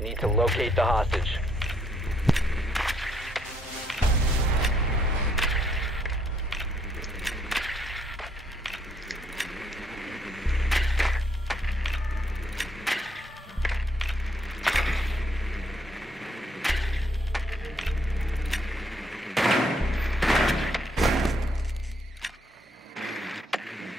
Need to locate the hostage.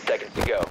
Ten seconds to go.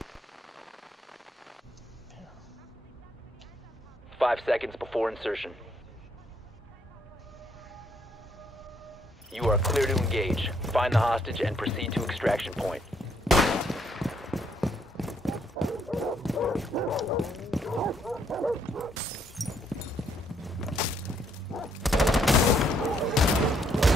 Five seconds before insertion. You are clear to engage. Find the hostage and proceed to extraction point.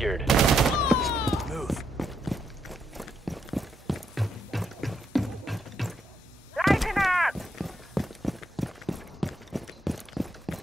Secured. Move. Lighten up!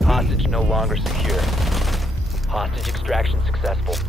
Hostage no longer secure. Hostage extraction successful.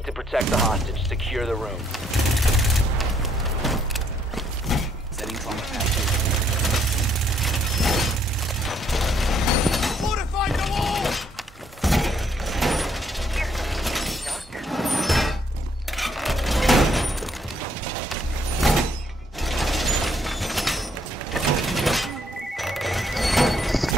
Need to protect the hostage. Secure the room.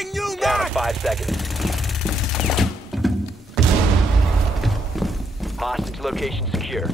Loading new Down to five seconds. Hostage location secure.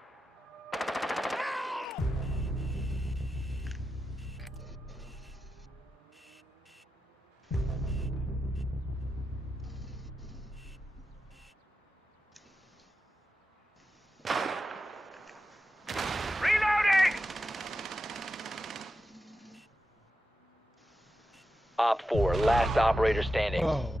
Op 4, last operator standing. Oh.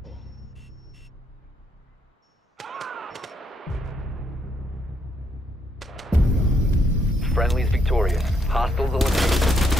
Friendly's victorious. Hostiles eliminated.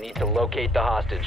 Need to locate the hostage.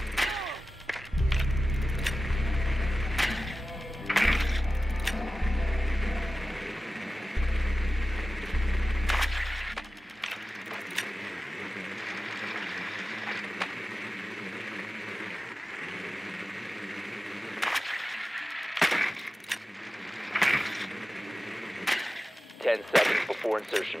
Before insertion.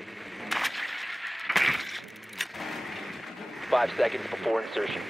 Five seconds before insertion.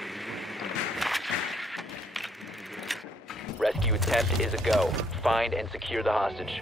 Rescue attempt is a go. Find and secure the hostage.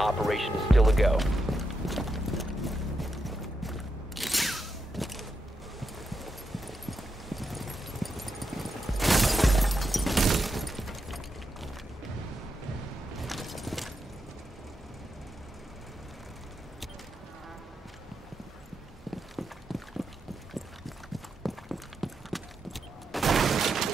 Operation is still a go.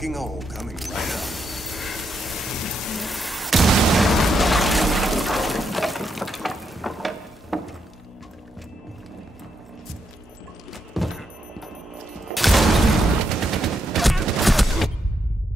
Fucking hole coming right up.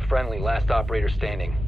Friendly, last operator standing.